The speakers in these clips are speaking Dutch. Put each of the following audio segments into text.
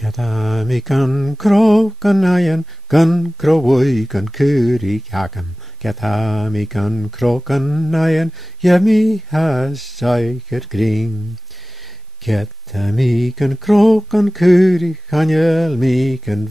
Gata mi kan aien, kan krowoi kan kuri kakam. Gata mi kan krokan aien, ja mi has zeiker kring. Gata mi kan krokan kuri, kanjel mi kan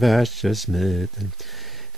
smeten.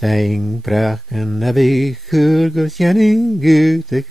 Feng braken heb ik hulgus jenning gutig.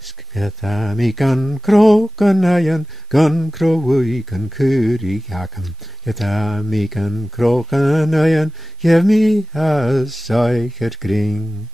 Skata mi kan krokan aien, kan krowui kan kuri haken. Gata mi kan krokan aien, je mi has zeiger kring.